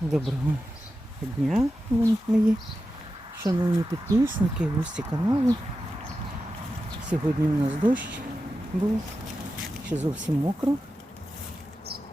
Доброго дня, мої шановні підписники, гості каналу. Сьогодні у нас дощ був, ще зовсім мокро,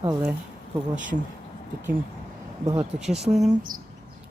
але по вашим таким багаточисленним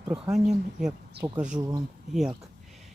проханням я покажу вам, як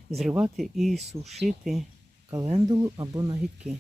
зривати і сушити календулу або нагідки.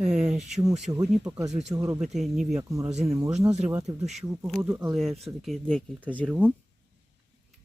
Е, Чому сьогодні показую цього робити ні в якому разі не можна зривати в дощову погоду, але все-таки декілька зірву,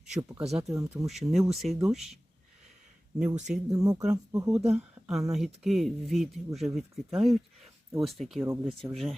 щоб показати вам, тому що не в усіх дощ, не в усіх мокра погода, а нагідки від, вже відквітають. Ось такі робляться вже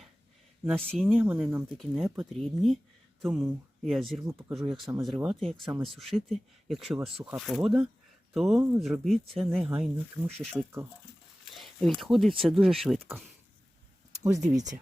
насіння, вони нам такі не потрібні. Тому я зірву, покажу, як саме зривати, як саме сушити. Якщо у вас суха погода, то зробіть це негайно, тому що швидко відходить це дуже швидко. Ось дивіться,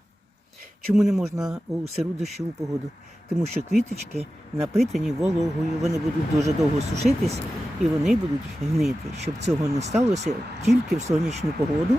чому не можна у сиру дощову погоду? Тому що квіточки напитані вологою, вони будуть дуже довго сушитись і вони будуть гнити. Щоб цього не сталося тільки в сонячну погоду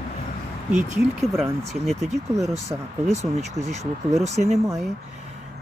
і тільки вранці. Не тоді, коли роса, коли сонечко зійшло, коли роси немає.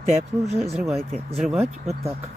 Тепло вже зривайте. Зривати отак.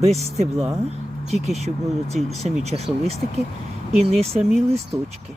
Без стебла, тільки щоб були ці самі чашолистики і не самі листочки.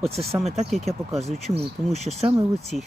Оце саме так, як я показую. Чому? Тому що саме в цих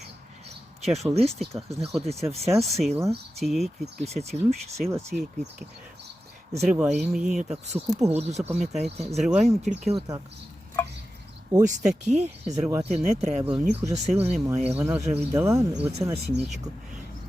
чашолистиках знаходиться вся сила цієї квітки, вся цілюща сила цієї квітки. Зриваємо її отак, в суху погоду, запам'ятайте. Зриваємо тільки отак. Ось такі зривати не треба, в них вже сили немає. Вона вже віддала оце насіннячко.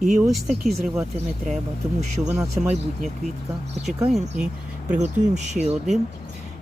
І ось такі зривати не треба, тому що вона це майбутня квітка. Почекаємо і приготуємо ще один.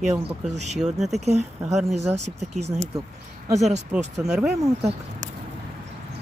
Я вам покажу ще одне таке гарний засіб, такий знагідок. А зараз просто нарвемо отак.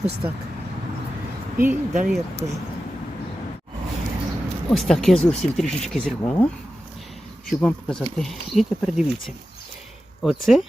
Ось так. І далі я покажу. Ось так я зовсім трішечки зірвала, щоб вам показати. І тепер дивіться. Оце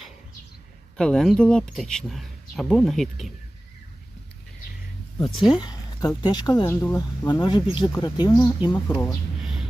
календула аптечна або нагідки. Оце теж календула, вона вже більш декоративна і макрова.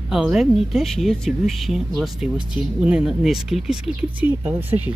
Але в ній теж є цілющі властивості. Вони не скільки, скільки в цій, але все ж є.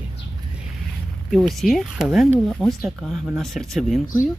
І ось є календула, ось така, вона серцевинкою.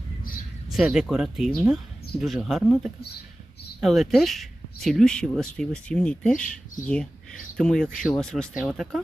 Це декоративна, дуже гарна така. Але теж цілющі властивості в ній теж є. Тому якщо у вас росте отака,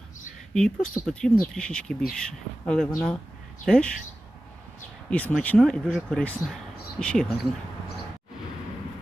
їй просто потрібно трішечки більше. Але вона теж і смачна, і дуже корисна. І ще й гарна.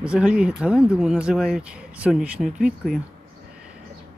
Взагалі календулу називають сонячною квіткою,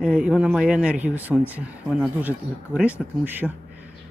Е, і вона має енергію сонця. Вона дуже корисна, тому що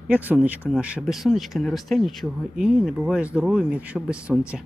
як сонечко наше, без сонечка не росте нічого і не буває здоровим, якщо без сонця.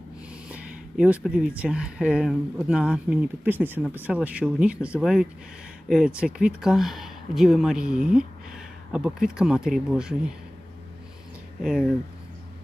І ось подивіться, е, одна мені підписниця написала, що у них називають е, це квітка Діви Марії або квітка Матері Божої.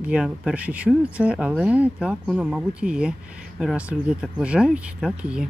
Я перше чую це, але так воно, мабуть, і є. Раз люди так вважають, так і є.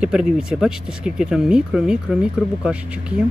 Тепер дивіться, бачите, скільки там мікро, мікро, мікро букашечок є.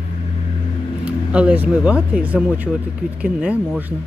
Але змивати замочувати квітки не можна.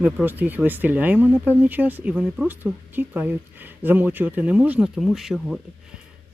Ми просто їх вистеляємо на певний час і вони просто тікають. Замочувати не можна, тому що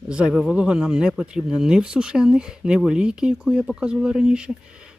зайва волога нам не потрібна ні в сушених, ні в олійки, яку я показувала раніше,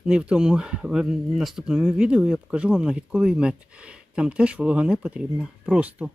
ні в тому в наступному відео я покажу вам нагідковий мед. Там теж волога не потрібна. Просто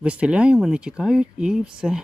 вистеляємо, вони тікають і все.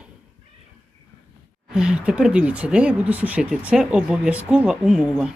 Е, Тепер дивіться, де я буду сушити. Це обов'язкова умова.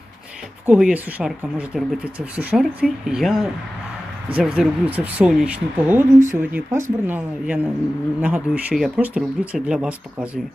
В кого є сушарка, можете робити це в сушарці. Я завжди роблю це в сонячну погоду. Сьогодні пасмурно. Я нагадую, що я просто роблю це для вас, показую.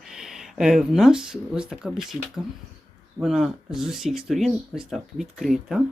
Е, В нас ось така бесідка. Вона з усіх сторін ось так відкрита.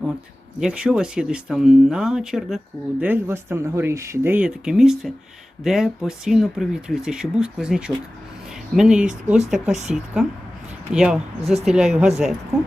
От. Якщо у вас є десь там на чердаку, десь у вас там на горищі, де є таке місце, де постійно провітрюється, щоб був сквознячок. У мене є ось така сітка. Я застеляю газетку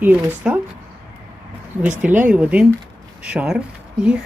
і ось так вистеляю в один шар їх,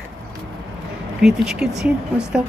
квіточки ці, ось так.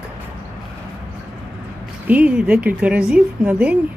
І декілька разів на день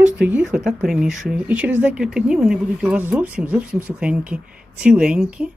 просто їх отак перемішую. І через декілька днів вони будуть у вас зовсім зовсім сухенькі, ціленькі.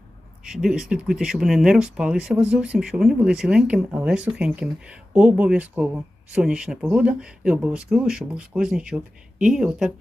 Слідкуйте, щоб вони не розпалися у вас зовсім, щоб вони були ціленькими, але сухенькими. Обов'язково сонячна погода і обов'язково, щоб був сквознячок. І отак.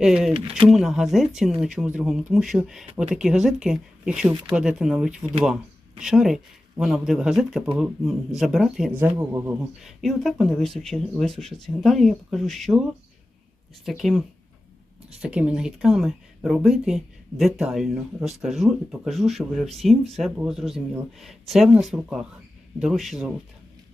Е, чому на газетці, не на чомусь другому? Тому що отакі газетки, якщо ви вкладете навіть в два шари, Вона буде газетка забирати зайву. І отак вони висушаться. Далі я покажу, що з, таким, з такими нагідками робити детально. Розкажу і покажу, щоб вже всім все було зрозуміло. Це в нас в руках дорожче золота.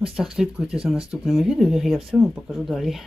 Ось так слідкуйте за наступними відео, я все вам покажу далі.